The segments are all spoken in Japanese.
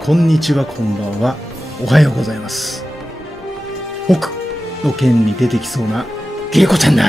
こんにちは、こんばんは。おはようございます。北の剣に出てきそうなゲイコちゃんだ。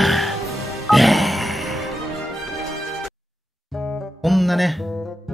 こんなね、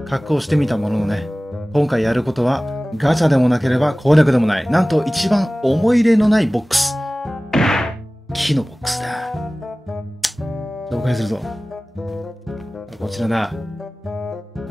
格好をしてみたもののね、今回やることはガチャでもなければ攻略でもない。なんと一番思い入れのないボックス。木のボックスだ。紹介するぞ。こちらだ。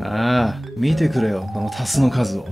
ああ、見てくれよ、このタスの数を。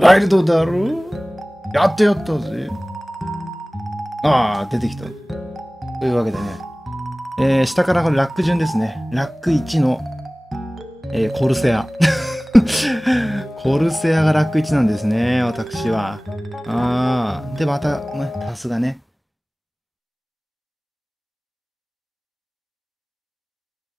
ワイルドだろ？やってやったぜ。ああ、出てきた。というわけでね、えー、下からこれラック順ですね。ラック1の、えー、コルセア。コルセアがラック1なんですね、私は。ああ、で、また、ね、タスがね。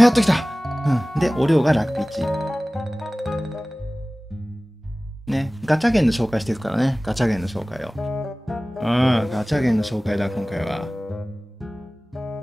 やっときたうん。で、お量がラック1。ね、ガチャゲンの紹介していくからね、ガチャゲンの紹介を。うん、ガチャゲンの紹介だ、今回は。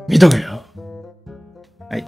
見とけよはい。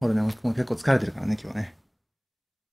これね、もう結構疲れてるからね、今日はね。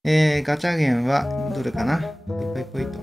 えー、ガチャゲンは、どれかな？ぽいぽいぽいと。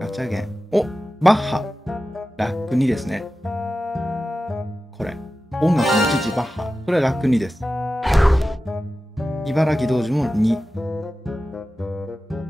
ガチャゲン。おバッハラック2ですね。これ。音楽の父バッハ。これはラック2です。茨城道場も2。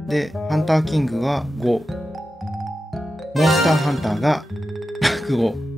で、ハンターキングが5。モンスターハンターが105。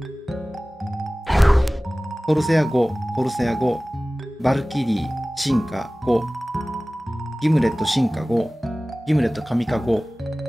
コルセア5、コルセア5。バルキリー、進化5。ギムレット進化5。ギムレット神化5。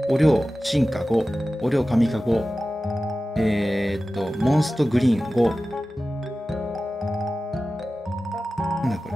お量進化5。お量神化5。えー、っと、モンストグリーン5。なんだこれ。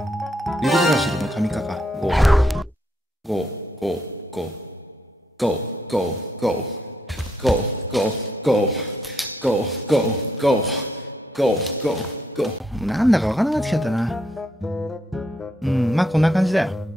リブブラシルの神化か。ゴー。ゴー、ゴー、ゴー。ゴー、ゴー、ゴー。ゴー、ゴー、ゴー。ゴー、ゴー、ゴー。ゴー、ゴー、ゴー。なんだかわからなくなってきちゃったな。うん、まあこんな感じだよ。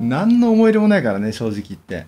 何の思い入れもないからね、正直言って。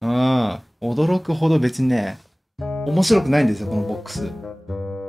うん、驚くほど別にね、面白くないんですよ、このボックス。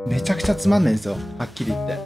めちゃくちゃつまんないんですよ、はっきり言って。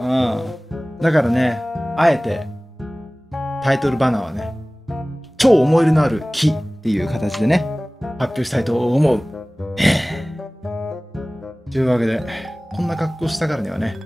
うん。だからね、あえて、タイトルバナーはね、超思い入れのある木っていう形でね、発表したいと思う。というわけで、こんな格好したからにはね、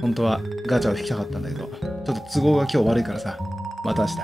本当はガチャを引きたかったんだけど、ちょっと都合が今日悪いからさ、また明日。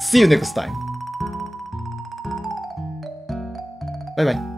See you next time! バイバイ。